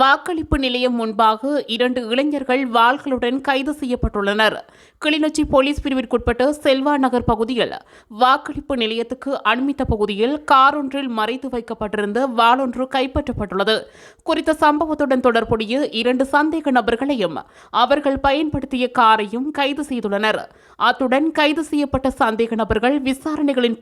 வாக்களிப்பு நிலையம் முன்பாக இரண்டு இளைஞர்கள் வாள்களுடன் கைது செய்யப்பட்டுள்ளனர். கிளிநொச்சி போலீஸ் பிரிவிற்குட்பட்ட செல்வா நகர் பகுதியில் வாக்களிப்பு நிலையத்துக்கு அண்மித்த பகுதியில் கார் ஒன்றில் மறைத்து வைக்கப்பட்டிருந்த வாளொன்று கைப்பற்றப்பட்டுள்ளது. குறித்த சம்பவத்துடன் தொடர்புடைய இரண்டு சந்தேக நபர்களையும் அவர்கள் பயன்படுத்திய காரையும் கைது செய்துள்ளனர். அத்துடன் கைது செய்யப்பட்ட சந்தேக நபர்கள் விசாரணைகளின்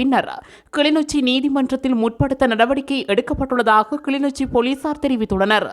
பின்னர் கிளிநொச்சி நீதிமன்றத்தில் முற்படுத்த நடவடிக்கை எடுக்கப்பட்டுள்ளதாக கிளிநொச்சி போலீசார் தெரிவித்துள்ளனர்.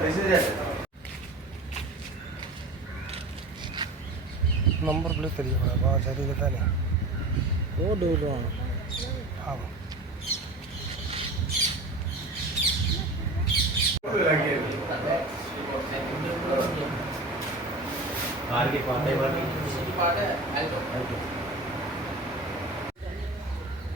Presidente. नंबर प्लेट तेरी है हाँ। बाहर जारी करता नहीं वो डोर डोर हाँ।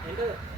Hello.